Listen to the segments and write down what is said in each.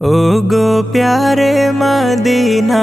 ও গো প্যারে মদিনা,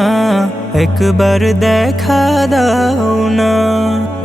একবার দেখা দাও না।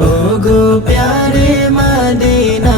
ও গো প্যারে মদিনা,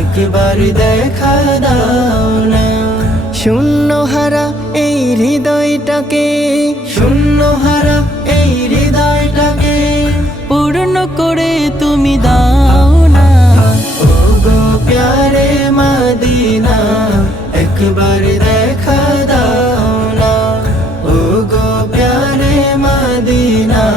একবার দেখা দাও না। শূন্য হারা এই হৃদয়টাকে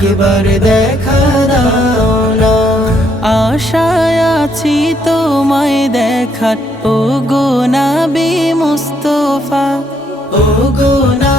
একবার দেখা দাও না। আশায় আছি তোমায় দেখার। ও গো নাবি মুস্তফা। ও গো নবী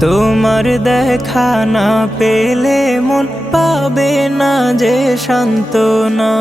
তোমার দেখা না পেলে মন পাবে না যে শান্তনা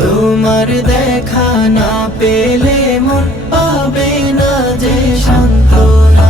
তোমার দেখা না পেলে মন পাবে না যে শান্তনা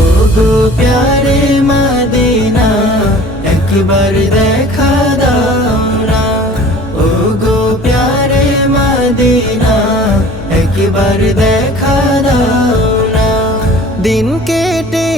ও গো প্যারে মদিনা, একবার দেখা দাও না ও গো প্যারে মদিনা, একবার দেখা দাও না দিন কেটে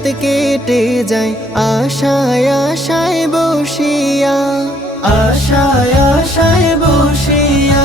রাত কেটে যায়, আশায় আশায় বসিয়া। আশায় আশায় বসিয়া।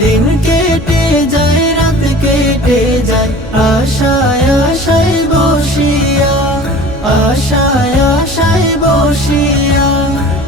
দিন কেটে যায়, রাত কেটে যায়, আশায় আশায় বসিয়া। আশায় আশায় বসিয়া।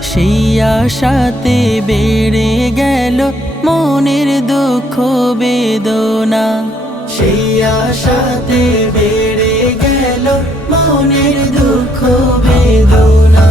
সেই আশাতে বেড়ে গেল মনের দুঃখ বেদনা। সেই আশাতে বেড়ে দুঃখ বেদনা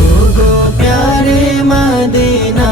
ও গো প্যারে মদিনা,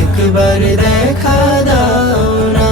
একবার দেখা দাও না।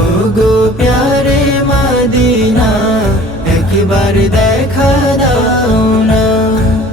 ও গো প্যারে মদিনা, একবার দেখা দাও না।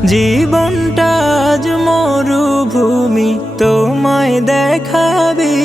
জীবনটা আজ মরুভূমি, তোমায় দেখাবি।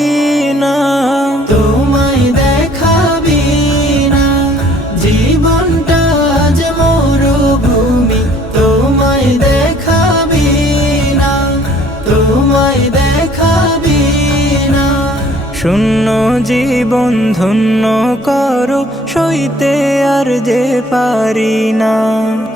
শূন্য জীবন ধন্য করো, সইতে আর যে পারি না।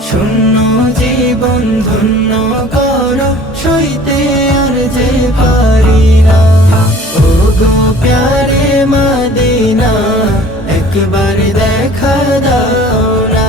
শূন্য জীবন ধন্য করো, সইতে আর যে পারি না। ও গো প্যারে মদিনা, একবার দেখা দাও না।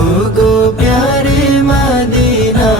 ও গো প্যারে মদিনা,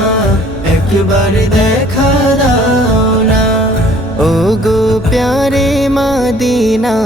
একবার দেখা দাও না। ও গো প্যারে মাদিনা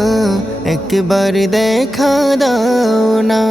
একবার দেখা দাও না।